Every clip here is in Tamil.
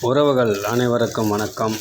உறவுகள் அனைவருக்கும் வணக்கம்.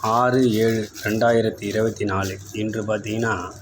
ஆறு ஏழு ரெண்டாயிரத்தி இருபத்தி நாலு. இன்று பார்த்தீங்கன்னா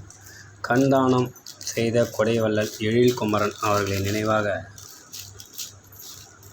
கண்தானம் செய்த கொடைவள்ளல் எழில்குமரன் அவர்களின் நினைவாக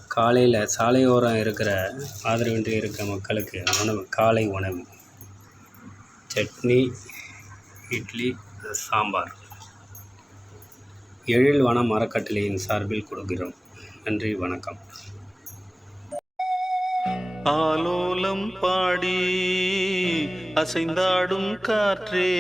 காலையில் சாலையோரம் இருக்கிற ஆதரவின்றி இருக்கிற மக்களுக்கு உணவு காலை உணவு. சட்னி இட்லி சாம்பார். எழில் வனம் அறக்கட்டளையின் சார்பில் கொடுக்கிறோம். நன்றி வணக்கம். ஆலோலம் பாடி அசைந்தாடும் காற்றே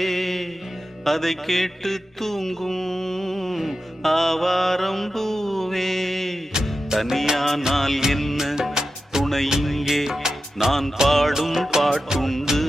அதை கேட்டு தூங்கும் ஆவாரம் பூவே. தனியானால் என்ன துணை இங்கே? நான் பாடும் பாட்டுண்டு.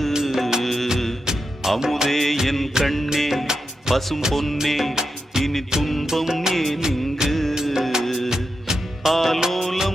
அமுதே என் கண்ணே பசும் பொன்னே இனி துன்பம் ஏன் இங்கு? ஆலோலம்